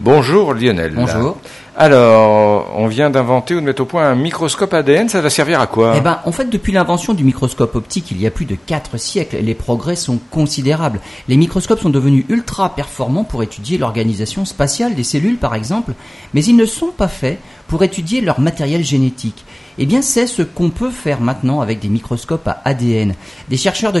Bonjour Lionel. Bonjour. Alors, on vient d'inventer ou de mettre au point un microscope ADN, ça va servir à quoi? Eh ben, en fait, depuis l'invention du microscope optique il y a plus de 4 siècles, les progrès sont considérables. Les microscopes sont devenus ultra performants pour étudier l'organisation spatiale des cellules, par exemple, mais ils ne sont pas faits pour étudier leur matériel génétique. Eh bien, c'est ce qu'on peut faire maintenant avec des microscopes à ADN. Des chercheurs de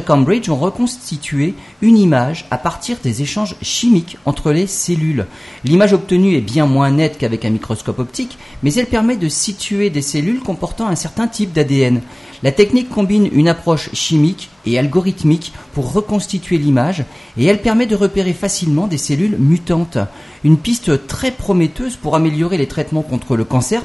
Cambridge ont reconstitué une image à partir des échanges chimiques entre les cellules. L'image obtenue est bien moins nette qu'avec un microscope optique, mais elle permet de situer des cellules comportant un certain type d'ADN. La technique combine une approche chimique et algorithmique pour reconstituer l'image et elle permet de repérer facilement des cellules mutantes. Une piste très prometteuse pour améliorer les traitements contre le cancer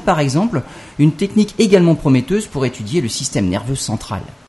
par exemple, une technique également prometteuse pour étudier le système nerveux central.